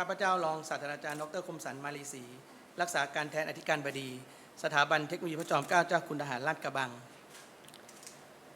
ข้าพเจ้ารองศาสตราจารย์ดรคมสันมาลีศรีรักษาการแทนอธิการบดี สถาบันเทคโนโลยีพระจอมเกล้าเจ้าคุณทหารลาดกระบัง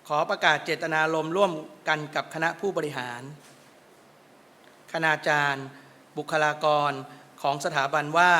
ขอประกาศเจตนารมณ์ร่วมกันกับคณะผู้บริหาร คณาจารย์ บุคลากรของสถาบันว่า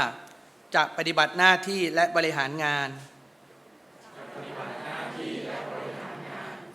จะปฏิบัติหน้าที่และบริหารงาน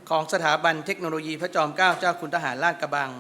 ของสถาบันเทคโนโลยีพระจอมเกล้าเจ้าคุณทหารลาดกระบัง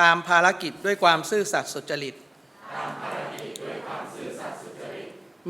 ตามภารกิจด้วยความซื่อสัตย์สุจริต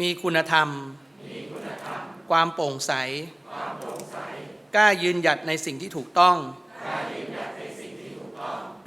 มีคุณธรรม ความโปร่งใส กล้ายืนหยัดในสิ่งที่ถูกต้อง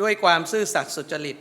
ด้วยความซื่อสัตย์สุจริต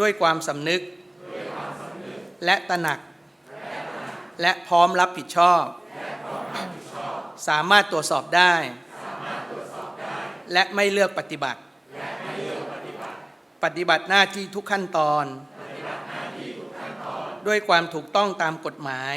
ด้วยความสำนึก และตระหนัก และพร้อมรับผิดชอบ สามารถตรวจสอบได้ และไม่เลือกปฏิบัติ ปฏิบัติหน้าที่ทุกขั้นตอน ด้วยความถูกต้องตามกฎหมาย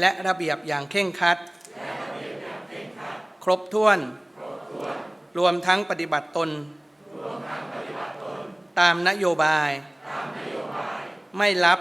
และระเบียบอย่างเคร่งครัด ครบถ้วน รวมทั้งปฏิบัติตน ตามนโยบาย ไม่รับ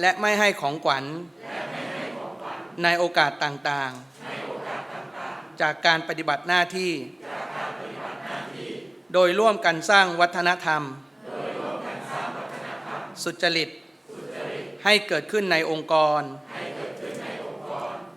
และไม่ให้ของขวัญ ในโอกาสต่างๆ จากการปฏิบัติหน้าที่ โดยร่วมกันสร้างวัฒนธรรม สุจริต ให้เกิดขึ้นในองค์กร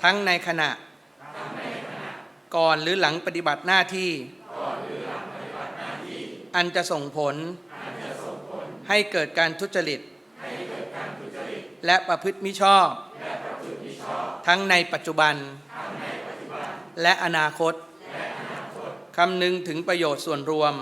ทั้งในขณะ ก่อนหรือหลังปฏิบัติหน้าที่ อันจะส่งผล ให้เกิดการทุจริต และประพฤติมิชอบ ทั้งในปัจจุบัน และอนาคต คำนึงถึงประโยชน์ส่วนรวม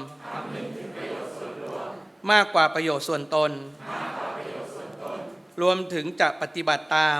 มากกว่าประโยชน์ส่วนตน รวมถึงจะปฏิบัติตาม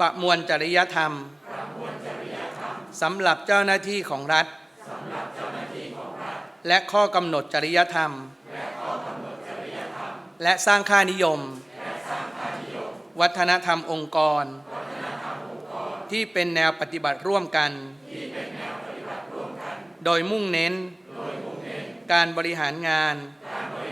ประมวลจริยธรรมสำหรับเจ้าหน้าที่ของรัฐ และข้อกำหนดจริยธรรม และสร้างค่านิยม วัฒนธรรมองค์กร ที่เป็นแนวปฏิบัติร่วมกัน โดยมุ่งเน้น การบริหารงาน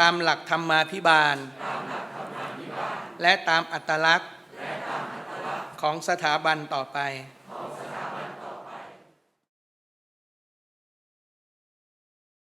ตามหลักธรรมาภิบาล และตามอัตลักษณ์ของสถาบันต่อไป